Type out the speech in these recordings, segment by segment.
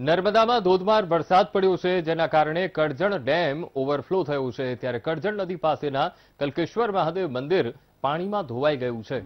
નર્મદામાં ધોધમાર વરસાદ પડ્યો છે, જેના કારણે કરજણ ડેમ ઓવરફ્લો થયો છે. ત્યારે કરજણ નદી પાસેના કલ્કેશ્વર મહાદેવ મંદિર પાણીમાં ધોવાઈ ગયું છે.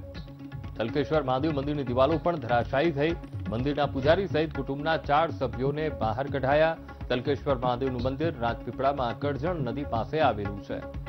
કલ્કેશ્વર મહાદેવ મંદિરની દિવાલો પણ ધરાશાયી થઈ. મંદિરના પૂજારી સહિત કુટુંબના ચાર સભ્યોને બહાર કઢાયા. તલકેશ્વર મહાદેવનું મંદિર રાજપીપળામાં કરજણ નદી પાસે આવેલું છે.